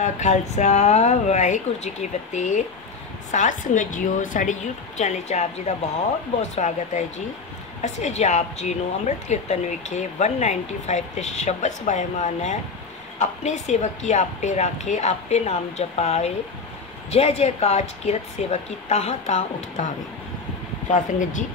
ਕਾ ਖਾਲਸਾ, ਵਾਹਿਗੁਰੂ ਜੀ ਕੀ ਫਤਿਹ। ਸਾਧ ਸੰਗਤ ਜੀਓ, ਸਾਡੇ YouTube ਚੈਨਲ 'ਚ ਆਪ ਜੀ ਦਾ ਬਹੁਤ ਬਹੁਤ ਸਵਾਗਤ ਹੈ ਜੀ। ਅਸੀਂ ਅੱਜ ਆਪ ਜੀ ਨੂੰ ਅੰਮ੍ਰਿਤ ਕੀਰਤਨ ਵਿਖੇ 195 ਤੇ ਸ਼ਬਦ ਸਬਾਇਮਾਨ ਹੈ। ਆਪਣੇ ਸੇਵਕ ਕੀ ਆਪੇ ਰਾਖੇ, ਆਪੇ ਨਾਮ ਜਪਾਵੇ ਜੈ ਜੈ ਕਾਜ ਕਿਰਤ ਸੇਵਕ ਕੀ ਤਾਹਾਂ ਤਾਂ ਉਠਤਾਵੇ। ਸਾਧ ਸੰਗਤ ਜੀ,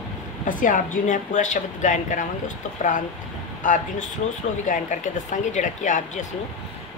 ਅਸੀਂ ਆਪ ਜੀ ਨੂੰ ਪੂਰਾ ਸ਼ਬਦ ਗਾਇਨ ਕਰਾਵਾਂਗੇ। ਉਸ ਤੋਂ ਉਪਰੰਤ ਆਪ ਜੀ ਨੂੰ ਸਲੋ ਸਲੋ ਵੀ ਗਾਇਨ ਕਰਕੇ ਦੱਸਾਂਗੇ, ਜਿਹੜਾ ਕਿ ਆਪ ਜੀ ਇਸ ਨੂੰ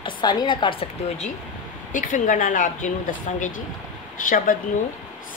ਆਸਾਨੀ ਨਾਲ ਕਰ ਸਕਦੇ ਹੋ ਜੀ। ਇੱਕ ਫਿੰਗਰ ਨਾਲ ਆਪ ਜੀ ਨੂੰ ਦੱਸਾਂਗੇ ਜੀ। ਸ਼ਬਦ ਨੂੰ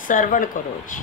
ਸਰਵਣ ਕਰੋ ਜੀ।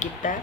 ਕੀਤਾ ਹੈ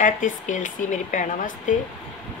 ਇਹ ਤੇ ਸਕੇਲ ਸੀ ਮੇਰੀ ਭੈਣਾਂ ਵਾਸਤੇ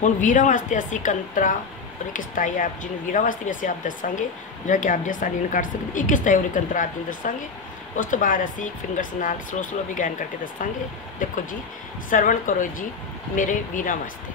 ਹੁਣ ਵੀਰਾਂ ਵਾਸਤੇ ਅਸੀਂ ਕੰਤਰਾ ਔਰ ਇੱਕ ਸਤਾਈ ਆਪ ਜੀ ਨੂੰ ਵੀਰਾਂ ਵਾਸਤੇ ਵੀ ਅਸੀਂ ਆਪ ਦੱਸਾਂਗੇ ਜਿਹੜਾ ਕਿ ਆਪ ਜੀ ਆਸਾਨੀ ਨਾਲ ਕੱਢ ਸਕਦੇ ਇੱਕ ਸਤਾਈ ਔਰ ਇੱਕ ਕੰਤਰਾ ਆਪ ਜੀ ਨੂੰ ਦੱਸਾਂਗੇ ਉਸ ਤੋਂ ਬਾਅਦ ਅਸੀਂ ਇੱਕ ਫਿੰਗਰਸ ਨਾਲ ਸਲੋ ਸਲੋ ਵੀ ਗਾਇਨ ਕਰਕੇ ਦੱਸਾਂਗੇ ਦੇਖੋ ਜੀ ਸਰਵਣ ਕਰੋ ਜੀ ਮੇਰੇ ਵੀਰਾਂ ਵਾਸਤੇ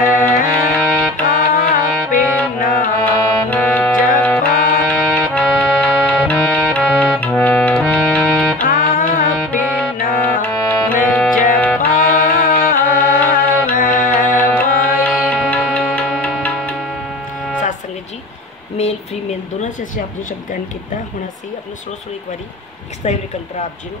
ਸ਼ਬਦ ਗਾਇਨ ਕੀਤਾ ਹੁਣ ਅਸੀਂ ਆਪਣੇ ਸਲੋ ਸਲੋ ਇੱਕ ਵਾਰੀ ਇੱਕ ਸਤਾਈ ਵਾਰੀ ਕੰਤਰਾ ਆਪ ਜੀ ਨੂੰ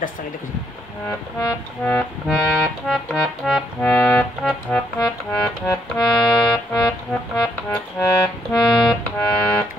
ਦੱਸਾਂਗੇ ਦੇਖੋ ਜੀ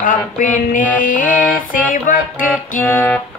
अपने सेवक की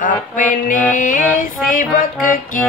अपने सेवक की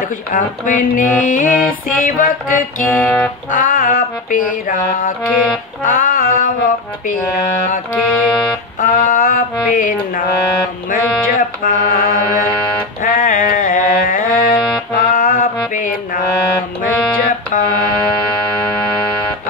देखो जी अपने सेवक की आप राखे आप राखे आप नाम जपावे आप नाम जपा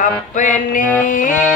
अपने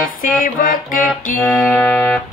सेवक की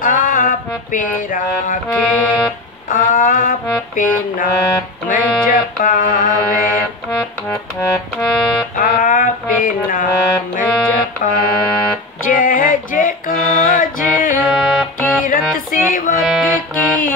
आप पे राखे, आप पे नाम जपावे। आप नाम जपा जय जय काज कीरत सेवक की।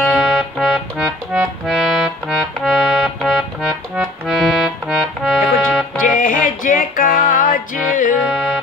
जय जय काज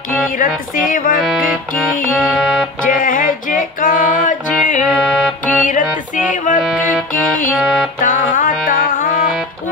कीरत सेवक की। जय जय काज कीरत सेवक की। तहा तहा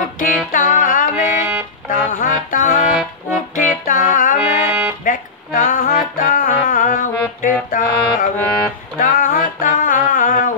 उठता में, तहा तहा उठता में। बैक, तहा उठता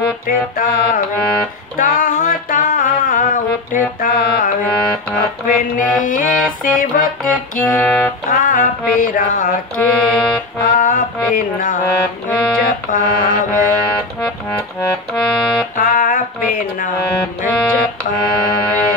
उठता में तहा तहा उठता अपने सेवक की आप राखे, आप नाम जपावे। आप नाम जपावे,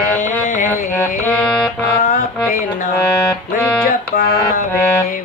आप नाम जपावे।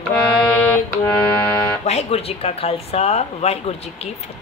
वाहे गुरु जी का खालसा, वाहिगुरु जी की फतेह।